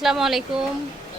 আসসালামু আলাইকুম।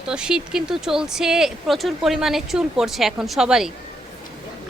তো শীত কিন্তু চলছে, প্রচুর পরিমাণে চুল পড়ছে এখন সবারই।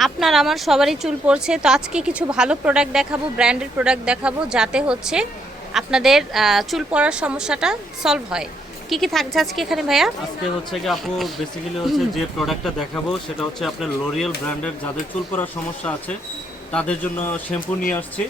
আপনার, আমার সবারই চুল পড়ছে। তো আজকে কিছু ভালো প্রোডাক্ট দেখাবো ব্র্যান্ডেড প্রোডাক্ট দেখাবো, যাতে হচ্ছে আপনাদের চুল পড়ার সমস্যাটা সলভ হয়। কি কি থাকছে আজকে এখানে ভাইয়া? আজকে হচ্ছে কি আপু বেসিক্যালি হচ্ছে যে প্রোডাক্টটা দেখাবো, সেটা হচ্ছে আপনার লোরিয়াল ব্র্যান্ডের যাদের চুল পড়ার সমস্যা আছে, তাদের জন্য শ্যাম্পু নিয়ে আসছি।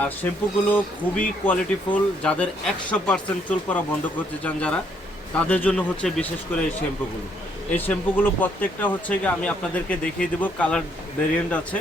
আর শ্যাম্পুগুলো খুবই কোয়ালিটিফুল যাদের একশো পার্সেন্ট চুল পড়া বন্ধ করতে চান যারা তাদের জন্য হচ্ছে বিশেষ করে এই শ্যাম্পুগুলো। এই শ্যাম্পুগুলো প্রত্যেকটা হচ্ছে কি আমি আপনাদেরকে দেখিয়ে দেবো কালার ভেরিয়েন্ট আছে।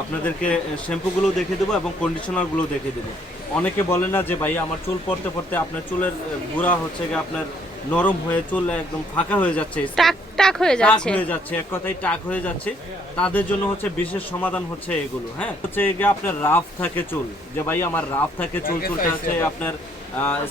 আপনাদেরকে শ্যাম্পুগুলো দেখিয়ে দেবো এবং কন্ডিশনারগুলো দেখিয়ে দেবো। অনেকে বলে না যে ভাই আমার চুল পড়তে পড়তে আপনার চুলের গুঁড়া হচ্ছে গিয়ে আপনার নরম হয়ে চুল একদম ফাঁকা হয়ে যাচ্ছে। টাক টাক হয়ে টাক হয়ে যাচ্ছে এক কথায় টাক হয়ে যাচ্ছে। তাদের জন্য হচ্ছে বিশেষ সমাধান হচ্ছে এগুলো হ্যাঁ? হচ্ছে গিয়ে আপনার রাফ থাকে চুল। যে ভাই আমার রাফ থাকে চুল চুলটা হচ্ছে আপনার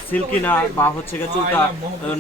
সিল্কি না বা হচ্ছে গিয়ে চুলটা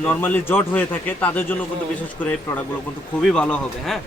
নর্মালি জট হয়ে থাকে তাদের জন্য কিন্তু বিশেষ করে এই প্রোডাক্টগুলো কিন্তু খুবই ভালো হবে হ্যাঁ?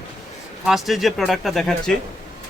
ফার্স্টে যে প্রোডাক্টটা দেখাচ্ছি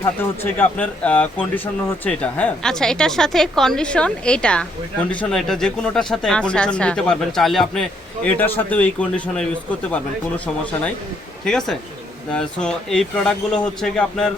সাথে হচ্ছে কি আপনার কন্ডিশনার হচ্ছে এটা হ্যাঁ? আচ্ছা এটার সাথে কন্ডিশন এটা? কন্ডিশনার এটা যে কোনোটার সাথে আচ্ছা, কন্ডিশন আচ্ছা। নিতে পারবেন চাইলে আপনি এটার সাথেও এই কন্ডিশনার ইউজ করতে পারবেন কোনো সমস্যা নাই ঠিক আছে? সো এই প্রোডাক্টগুলো হচ্ছে কি আপনার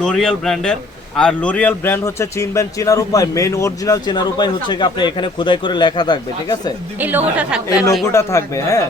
লোরিয়াল ব্র্যান্ডের আর লোরিয়াল ব্র্যান্ড হচ্ছে চিনবেন চেনার উপায় মেন অরিজিনাল চেনার উপায় হচ্ছে কি আপনি এখানে খোদাই করে লেখা থাকবে ঠিক আছে? এই লোগোটা থাকবে এই লোগোটা থাকবে হ্যাঁ?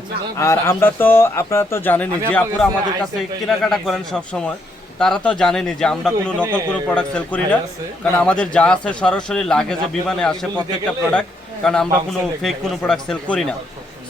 আর আমরা তো আপনারা তো জানেনই যে আপুরা আমাদের কাছে কেনাকাটা করেন সব সময় তারা তো জানেনি যে আমরা কোনো নকল কোনো প্রোডাক্ট সেল করি না। কারণ আমাদের যা আছে সরাসরি লাগেজে বিমানে আসে প্রত্যেকটা প্রোডাক্ট কারণ আমরা কোনো ফেক কোনো প্রোডাক্ট সেল করি না।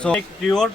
সো পিওর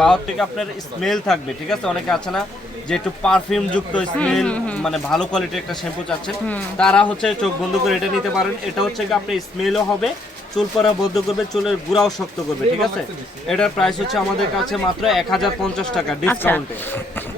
বাহর থেকে আপনার স্মেল থাকবে ঠিক আছে? অনেকে আছে না যে একটু পারফিউম যুক্ত স্মেল মানে ভালো কোয়ালিটির একটা শ্যাম্পু চাচ্ছেন। তারা হচ্ছে চোখ বন্ধ করে এটা নিতে পারেন। এটা হচ্ছে কি আপনার স্মেলও হবে চুল পরা বদ্ধ করবে চুলের গুড়াও শক্ত করবে ঠিক আছে? এটার প্রাইস হচ্ছে আমাদের কাছে মাত্র এক হাজার পঞ্চাশ টাকা ডিসকাউন্টে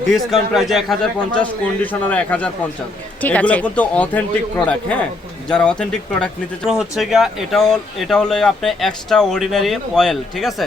ডিসকাউন্ট প্রাইসে এক হাজার পঞ্চাশ কন্ডিশনার এক হাজার পঞ্চাশ। এগুলো কিন্তু অথেন্টিক প্রোডাক্ট হ্যাঁ? যারা অথেন্টিক প্রোডাক্ট নিতে চান হচ্ছে গিয়া এটাও এটা হলো আপনার এক্সট্রা অর্ডিনারি অয়েল ঠিক আছে?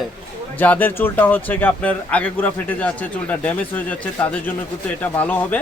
যাদের চুলটা হচ্ছে গিয়ে আপনার আগে গুড়া ফেটে যাচ্ছে চুলটা ড্যামেজ হয়ে যাচ্ছে তাদের জন্য কিন্তু এটা ভালো হবে।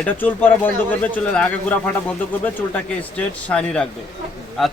এটা চুল পরা বন্ধ করবে চুলের আগে গুড়া ফাটা বন্ধ করবে চুলটাকে স্ট্রেট শাইনি রাখবে। আর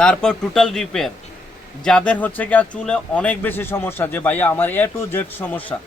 তারপর টোটাল রিপেয়ার যাদের হচ্ছে গিয়ে চুলে অনেক বেশি সমস্যা যে ভাইয়া আমার এ টু জেড সমস্যা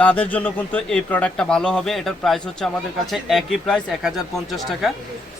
তাদের জন্য কিন্তু এই প্রোডাক্টটা ভালো হবে। এটার প্রাইস হচ্ছে আমাদের কাছে একই প্রাইস এক হাজার পঞ্চাশ টাকা।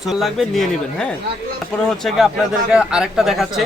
সোল লাগবে নিয়ে নেবেন হ্যাঁ। তারপরে হচ্ছে গিয়ে আপনাদেরকে আরেকটা দেখাচ্ছে।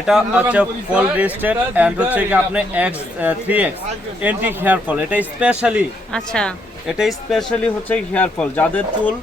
এটা হচ্ছে ফল রেজিস্টেড অ্যান্ড হচ্ছে গিয়ে আপনি X three X anti hair fall এটা স্পেশালি আচ্ছা। এটা স্পেশালি হচ্ছে হেয়ার ফল যাদের চুল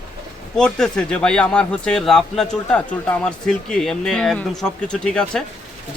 পড়তেছে যে ভাই আমার হচ্ছে রাফ না চুলটা চুলটা আমার সিল্কি এমনি একদম সবকিছু ঠিক আছে।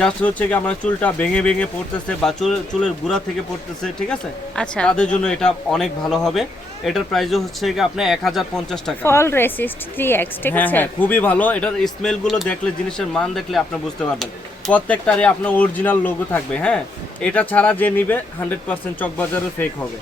জাস্ট হচ্ছে কি আমার চুলটা ভেঙে ভেঙে পড়তেছে বা চুল চুলের গুড়া থেকে পড়তেছে ঠিক আছে? আচ্ছা। তাদের জন্য এটা অনেক ভালো হবে। এটার প্রাইসও হচ্ছে কি হাজার পঞ্চাশ টাকা। ফল রেসিস্ট 3x ঠিক হ্যাঁ আছে? হ্যাঁ খুবই ভালো। এটার স্মেলগুলো দেখলে জিনিসের মান দেখলে আপনি বুঝতে পারবেন। প্রত্যেকটারই আপনার অরিজিনাল লোগো থাকবে হ্যাঁ? এটা ছাড়া যে নিবে হান্ড্রেড পার্সেন্ট চকবাজারের ফেক হবে।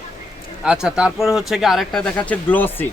আচ্ছা তারপরে হচ্ছে কি আরেকটা দেখাচ্ছে গ্লসি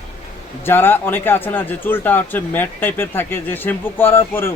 যারা অনেকে আছে না যে চুলটা হচ্ছে ম্যাট টাইপের থাকে যে শ্যাম্পু করার পরেও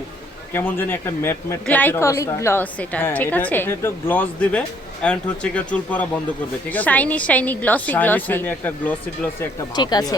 কেমন জানি একটা ম্যাট ম্যাট গ্লাইকলিক গ্লস এটা হ্যাঁ ঠিক আছে? এটা একটু গ্লস দিবে এন্ড হচ্ছে কি চুল পড়া বন্ধ করবে ঠিক আছে? Shiny shiny glossy glossy shiny একটা গ্লসি গ্লসি একটা ভাব ঠিক আছে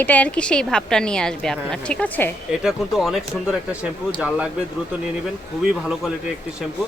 এটা আর কি সেই ভাবটা নিয়ে আসবে আপনার ঠিক আছে? এটা কিন্তু অনেক সুন্দর একটা শ্যাম্পু যার লাগবে দ্রুত নিয়ে নেবেন খুবই ভালো কোয়ালিটির একটি শ্যাম্পু।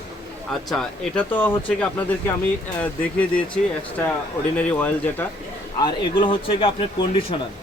আচ্ছা এটা তো হচ্ছে কি আপনাদেরকে আমি দেখিয়ে দিয়েছি এক্সট্রা অর্ডিনারি অয়েল যেটা। আর এগুলো হচ্ছে কি আপনার কন্ডিশনার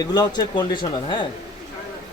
এগুলো হচ্ছে কন্ডিশনার হ্যাঁ?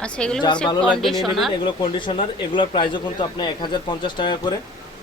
আচ্ছা এগুলো হচ্ছে কন্ডিশনার এগুলো কন্ডিশনার এগুলোর প্রাইসও কিন্তু হাজার পঞ্চাশ টাকা করে।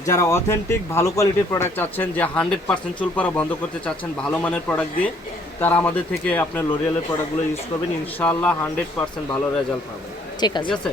যারা অথেন্টিক ভালো কোয়ালিটির প্রোডাক্ট চাচ্ছেন যে হান্ড্রেড পার্সেন্ট চুল পরা বন্ধ করতে চাচ্ছেন ভালো মানের প্রোডাক্ট দিয়ে তারা আমাদের থেকে আপনার লোরিয়ালের প্রোডাক্টগুলো ইউজ করবেন। ইনশাআল্লাহ হান্ড্রেড পার্সেন্ট ভালো রেজাল্ট পাবেন। ঠিক ঠিক আছে?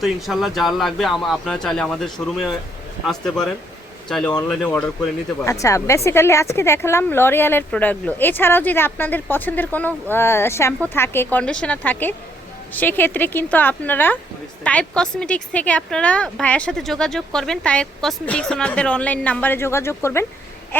তো ইনশাআল্লাহ যার লাগবে আপনারা চাইলে আমাদের শোরুমে আসতে পারেন। চাইলে অনলাইনে অর্ডার করে নিতে পারেন আচ্ছা বেসিক্যালি আজকে দেখালাম লরিয়ালের প্রোডাক্টগুলো এছাড়াও যদি আপনাদের পছন্দের কোনো শ্যাম্পু থাকে কন্ডিশনার থাকে সেক্ষেত্রে কিন্তু আপনারা টাইপ কসমেটিক্স থেকে আপনারা ভাইয়ের সাথে যোগাযোগ করবেন। টাইপ কসমেটিক্স ওনাদের অনলাইন নাম্বারে যোগাযোগ করবেন।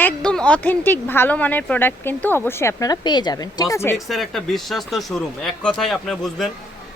একদম অথেন্টিক ভালো মানের প্রোডাক্ট কিন্তু অবশ্যই আপনারা পেয়ে যাবেন। ঠিক আছে? কসমেটিক্স এর একটা বিশ্বস্ত শোরুম এক কথায় আপনি বুঝবেন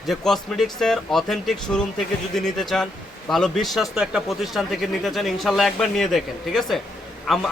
যে কসমেটিক্স এর অথেন্টিক শোরুম থেকে যদি নিতে চান ভালো বিশ্বস্ত একটা প্রতিষ্ঠান থেকে নিতে চান ইনশাল্লাহ একবার নিয়ে দেখেন ঠিক আছে?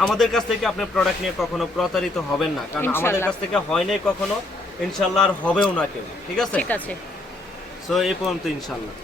আমাদের কাছ থেকে আপনি প্রোডাক্ট নিয়ে কখনো প্রতারিত হবেন না কারণ আমাদের কাছ থেকে হয় নাই কখনো ইনশাল্লাহ আর হবেও না কেউ ঠিক আছে? ঠিক আছে। সো এই পর্যন্ত ইনশাল্লাহ।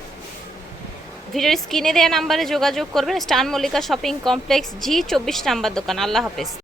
ভিডিওর স্ক্রিনে দেওয়া নাম্বারে যোগাযোগ করবেন স্টান মল্লিকা শপিং কমপ্লেক্স জি চব্বিশ নাম্বার দোকান। আল্লাহ হাফেজ।